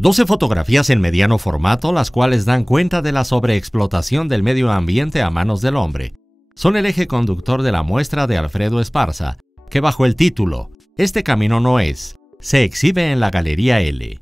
12 fotografías en mediano formato, las cuales dan cuenta de la sobreexplotación del medio ambiente a manos del hombre. Son el eje conductor de la muestra de Alfredo Esparza, que bajo el título Este camino no es, se exhibe en la Galería L.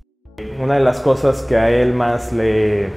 Una de las cosas que a él más le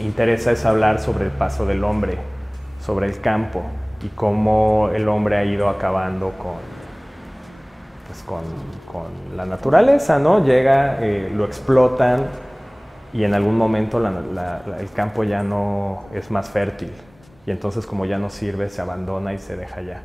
interesa es hablar sobre el paso del hombre, sobre el campo y cómo el hombre ha ido acabando con, pues, con, la naturaleza, ¿no? Llega, eh, lo explotan y en algún momento el campo ya no es más fértil y entonces como ya no sirve se abandona y se deja ya.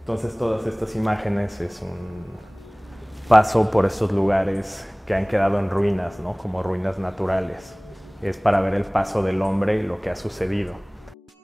Entonces todas estas imágenes es un paso por estos lugares que han quedado en ruinas, ¿no? como ruinas naturales. Es para ver el paso del hombre y lo que ha sucedido.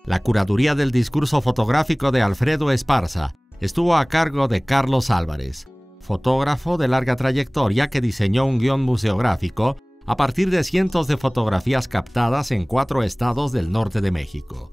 La curaduría del discurso fotográfico de Alfredo Esparza estuvo a cargo de Carlos Álvarez fotógrafo de larga trayectoria que diseñó un guion museográfico a partir de cientos de fotografías captadas en cuatro estados del norte de México,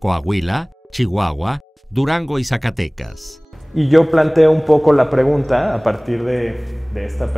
Coahuila, Chihuahua, Durango y Zacatecas. Y yo planteo un poco la pregunta a partir de, esta,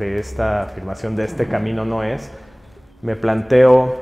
esta afirmación de este camino no es, me planteo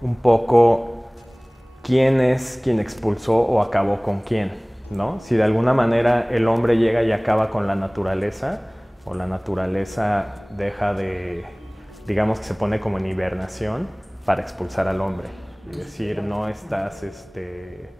un poco quién es quien expulsó o acabó con quién. ¿No? Si de alguna manera el hombre llega y acaba con la naturaleza, o la naturaleza deja de, digamos que se pone como en hibernación para expulsar al hombre. Y decir, no estás, este,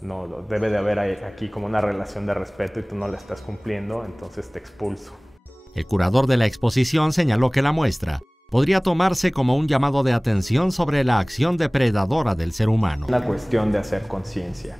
no, debe de haber aquí como una relación de respeto y tú no la estás cumpliendo, entonces te expulso. El curador de la exposición señaló que la muestra podría tomarse como un llamado de atención sobre la acción depredadora del ser humano. Una cuestión de hacer conciencia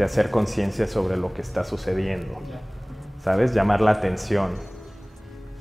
de hacer conciencia sobre lo que está sucediendo, ¿sabes? Llamar la atención.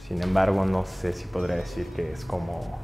Sin embargo, no sé si podría decir que es como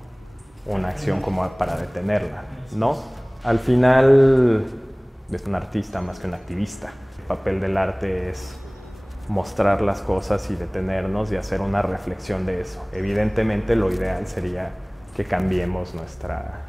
una acción como para detenerla, ¿no? Al final es un artista más que un activista. El papel del arte es mostrar las cosas y detenernos y hacer una reflexión de eso. Evidentemente lo ideal sería que cambiemos nuestra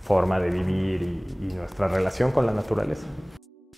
forma de vivir y, y nuestra relación con la naturaleza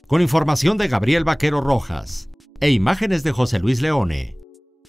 con información de Gabriel Vaquero Rojas e imágenes de José Luis Leone.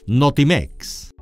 Notimex.